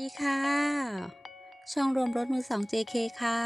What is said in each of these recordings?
ดีค่ะ ช่องรวมรถมือสอง JK ค่ะ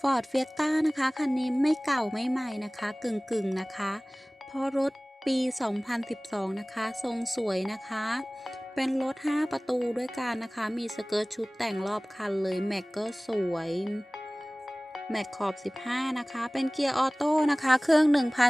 Ford Fiesta นะคะ คันนี้ไม่เก่าไม่ใหม่นะคะ กึ่งกึ่งๆนะคะ เพราะรถปี 2012 นะคะ ทรงสวยนะคะ เป็นรถ 5 ประตูด้วยกันนะคะ มีสเกิร์ตชุดแต่งรอบคันเลย แม็กก็สวย แม็กขอบ 15 นะคะ เป็นเกียร์ออโต้นะคะ เครื่อง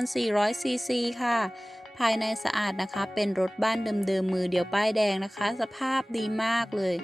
1,400ซีซีค่ะ ภายในสะอาดนะคะ เป็นรถบ้านเดิมๆมือเดียวป้ายแดงนะคะ สภาพดีมากเลย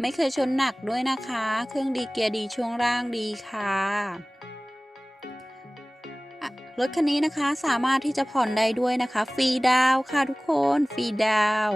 ไม่เคยชนหนักด้วยนะคะ เครื่องดีเกียร์ดีช่วงล่างดีค่ะอะรถคันนี้นะคะสามารถที่จะผ่อนได้ด้วยนะคะฟรีดาวค่ะทุกคนฟรีดาว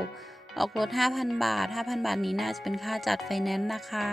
ออกรถ 5,000 บาท 5,000 บาทนี้น่าจะเป็นค่าจัดไฟแนนซ์นะคะ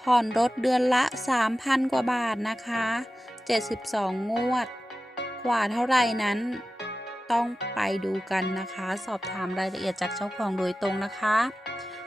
ผ่อนรถเดือนละ 3,000 กว่าบาทนะคะ 72 งวด กว่าเท่าไหร่นั้น ต้องไปดูกันนะคะ สอบถามรายละเอียดจากเจ้าของโดยตรงนะคะ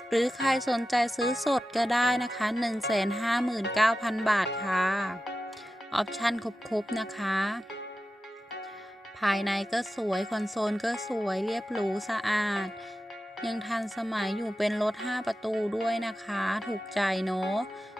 หรือใครสนใจซื้อสดก็ได้นะคะ 159,000 บาทค่ะออปชั่นครบๆนะคะ ภายในก็สวยคอนโซลก็สวยเรียบหรูสะอาด ยังทันสมัยอยู่เป็นรถ 5 ประตูด้วยนะคะ ถูกใจเนาะ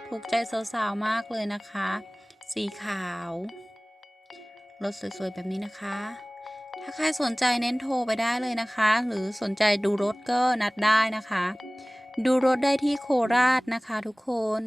ถูกใจสาวๆมากเลยนะคะ สีขาว รถสวยๆแบบนี้นะคะ ถ้าใครสนใจเน้นโทรไปได้เลยนะคะ หรือสนใจดูรถก็นัดได้นะคะ ดูรถได้ที่โคราชนะคะทุกคน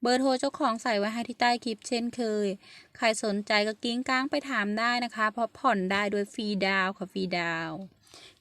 เบอร์โทรเจ้าของใส่ไว้ให้ที่ใต้คลิปเช่นเคย ใครสนใจก็กิ้งก้างไปถามได้นะคะ เพราะผ่อนได้ด้วยฟรีดาวค่ะฟรีดาว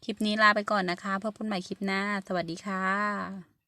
คลิปนี้ลาไปก่อนนะคะพบกันใหม่คลิปหน้า สวัสดีค่ะ